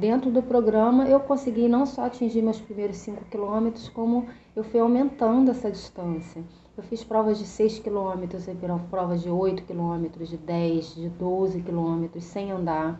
Dentro do programa, eu consegui não só atingir meus primeiros 5 quilômetros, como eu fui aumentando essa distância. Eu fiz provas de 6 quilômetros, provas de 8 quilômetros, de 10, de 12 quilômetros, sem andar.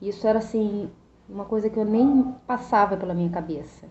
Isso era assim, uma coisa que eu nem passava pela minha cabeça.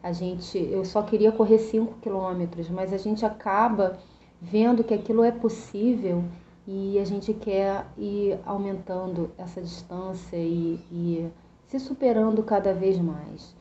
A gente, eu só queria correr 5 quilômetros, mas a gente acaba vendo que aquilo é possível e a gente quer ir aumentando essa distância e, e se superando cada vez mais.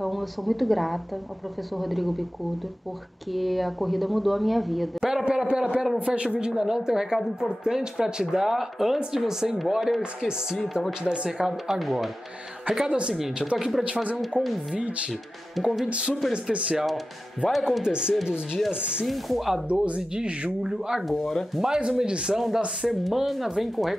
Então eu sou muito grata ao professor Rodrigo Bicudo porque a corrida mudou a minha vida. Pera, pera, pera, pera, não fecha o vídeo ainda não, tem um recado importante para te dar. Antes de você ir embora, eu esqueci, então vou te dar esse recado agora. O recado é o seguinte, eu tô aqui para te fazer um convite, um convite super especial. Vai acontecer dos dias 5 a 12 de julho agora, mais uma edição da Semana Vem Correr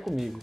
Comigo.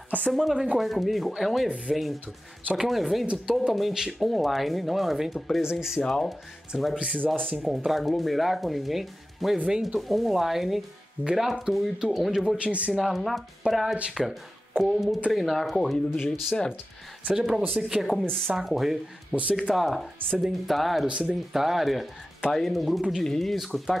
A Semana Vem Correr Comigo é um evento, só que é um evento totalmente online, não é um evento presencial, você não vai precisar se encontrar, aglomerar com ninguém, um evento online gratuito onde eu vou te ensinar na prática como treinar a corrida do jeito certo. Seja para você que quer começar a correr, você que está sedentário, sedentária, está aí no grupo de risco, está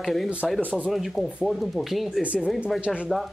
querendo sair da sua zona de conforto um pouquinho, esse evento vai te ajudar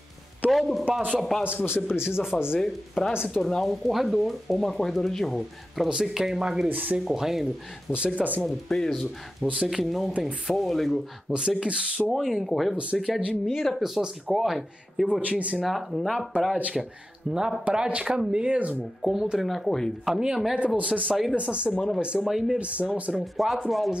todo o passo a passo que você precisa fazer para se tornar um corredor ou uma corredora de rua. Para você que quer emagrecer correndo, você que está acima do peso, você que não tem fôlego, você que sonha em correr, você que admira pessoas que correm, eu vou te ensinar na prática, na prática mesmo, como treinar corrida. A minha meta é você sair dessa semana, vai ser uma imersão, serão quatro aulas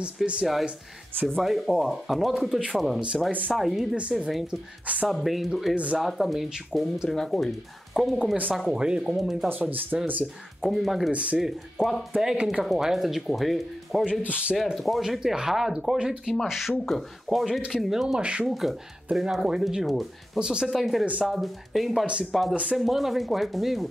especiais. Você vai, ó, anota o que eu estou te falando, você vai sair desse evento sabendo exatamente como treinar corrida como começar a correr, como aumentar sua distância, como emagrecer, qual a técnica correta de correr, qual o jeito certo, qual o jeito errado, qual o jeito que machuca, qual o jeito que não machuca treinar a corrida de rua. Então, se você está interessado em participar da semana Vem Correr Comigo,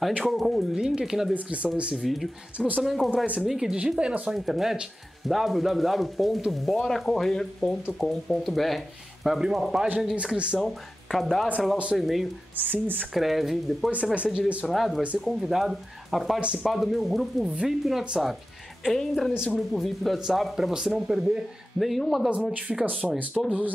a gente colocou o link aqui na descrição desse vídeo. Se você não encontrar esse link, digita aí na sua internet www.boracorrer.com.br. Vai abrir uma página de inscrição cadastra lá o seu e-mail, se inscreve. Depois você vai ser direcionado, vai ser convidado a participar do meu grupo VIP no WhatsApp. Entra nesse grupo VIP do WhatsApp para você não perder nenhuma das notificações, todos os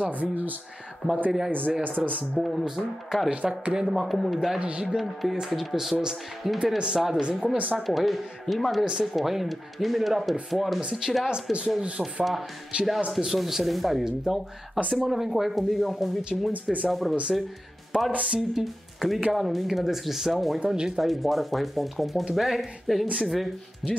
avisos, materiais extras, bônus. Cara, a gente está criando uma comunidade gigantesca de pessoas interessadas em começar a correr, em emagrecer correndo, em melhorar a performance, tirar as pessoas do sofá, tirar as pessoas do sedentarismo. Então, a semana vem correr comigo é um convite muito especial para você. Participe, clica lá no link na descrição ou então digita aí boracorrer.com.br e a gente se vê de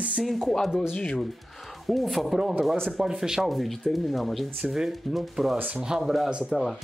5 a 12 de julho. Ufa, pronto, agora você pode fechar o vídeo. Terminamos. A gente se vê no próximo. Um abraço, até lá.